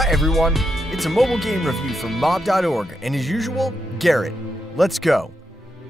Hi everyone, it's a mobile game review from mob.org, and as usual, Garrett. Let's go.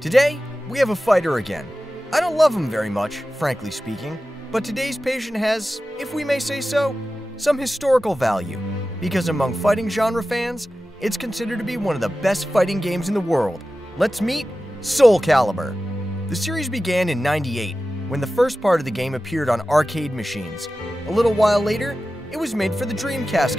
Today, we have a fighter again. I don't love him very much, frankly speaking, but today's patient has, if we may say so, some historical value, because among fighting genre fans, it's considered to be one of the best fighting games in the world. Let's meet Soulcalibur. The series began in 98, when the first part of the game appeared on arcade machines. A little while later, it was made for the Dreamcast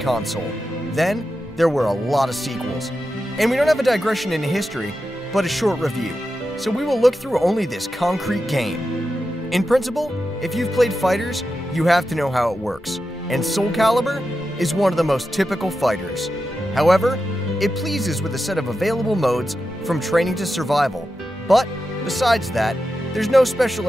console. Then, there were a lot of sequels. And we don't have a digression into history, but a short review. So we will look through only this concrete game. In principle, if you've played fighters, you have to know how it works. And Soulcalibur is one of the most typical fighters. However, it pleases with a set of available modes from training to survival. But, besides that, there's no special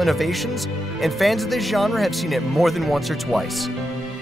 innovations, and fans of this genre have seen it more than once or twice.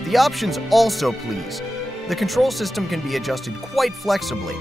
The options also please. The control system can be adjusted quite flexibly.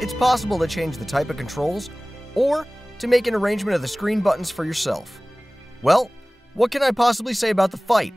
It's possible to change the type of controls, or to make an arrangement of the screen buttons for yourself. Well, what can I possibly say about the fight?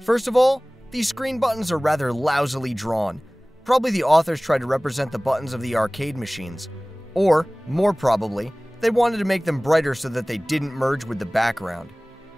First of all, these screen buttons are rather lousily drawn. Probably the authors tried to represent the buttons of the arcade machines. Or, more probably, they wanted to make them brighter so that they didn't merge with the background.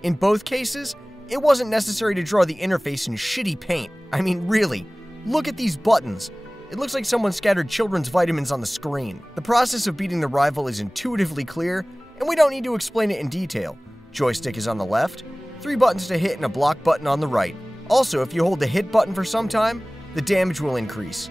In both cases, it wasn't necessary to draw the interface in shitty paint. I mean, really, look at these buttons. It looks like someone scattered children's vitamins on the screen. The process of beating the rival is intuitively clear, and we don't need to explain it in detail. Joystick is on the left, three buttons to hit and a block button on the right. Also, if you hold the hit button for some time, the damage will increase.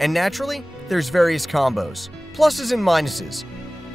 And naturally, there's various combos, pluses and minuses.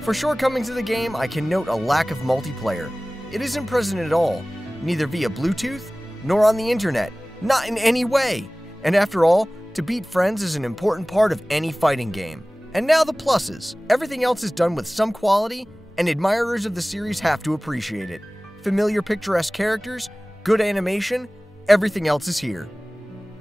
For shortcomings of the game, I can note a lack of multiplayer. It isn't present at all, neither via Bluetooth nor on the internet, not in any way. And after all, to beat friends is an important part of any fighting game. And now the pluses. Everything else is done with some quality, and admirers of the series have to appreciate it. Familiar picturesque characters, good animation, everything else is here.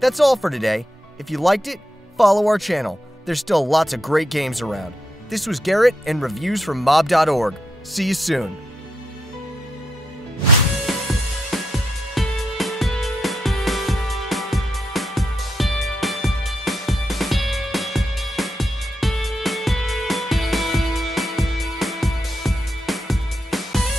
That's all for today. If you liked it, follow our channel. There's still lots of great games around. This was Garrett and reviews from mob.org. See you soon.